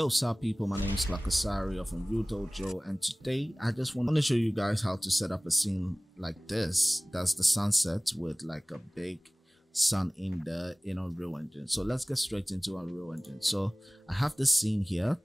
Yo, what's up people? My name is Lakasario from Dojo and today I just want to show you guys how to set up a scene like this. That's the sunset with like a big sun in the in Unreal Engine. So let's get straight into Unreal Engine. So I have this scene here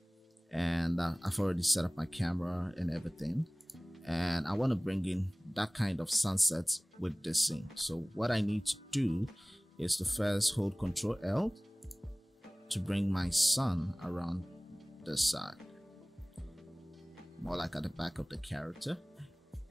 and uh, I've already set up my camera and everything and I want to bring in that kind of sunset with this scene. So what I need to do is to first hold Control L to bring my sun around this side. More like at the back of the character.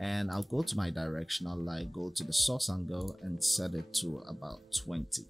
And I'll go to my directional light go to the source angle and set it to about 20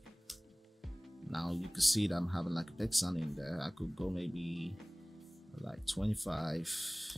now you can see that I'm having like a big sun in there. I could go maybe like 25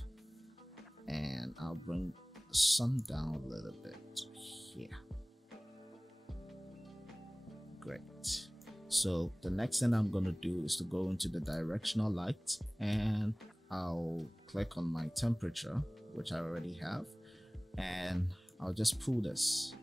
and I'll bring the sun down a little bit here. Great so the next thing I'm going to do is to go into the directional light and I'll click on my temperature, which I already have, and I'll just pull this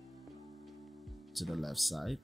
to the left side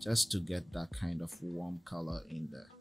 just to get that kind of warm color in there.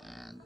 And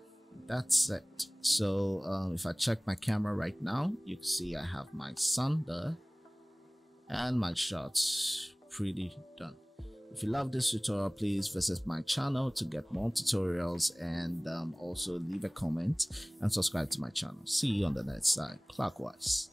that's it. So um, if I check my camera right now, you can see I have my sun there and my shots pretty done. If you love this tutorial please visit my channel to get more tutorials and um, also leave a comment and subscribe to my channel. See you on the next side clockwise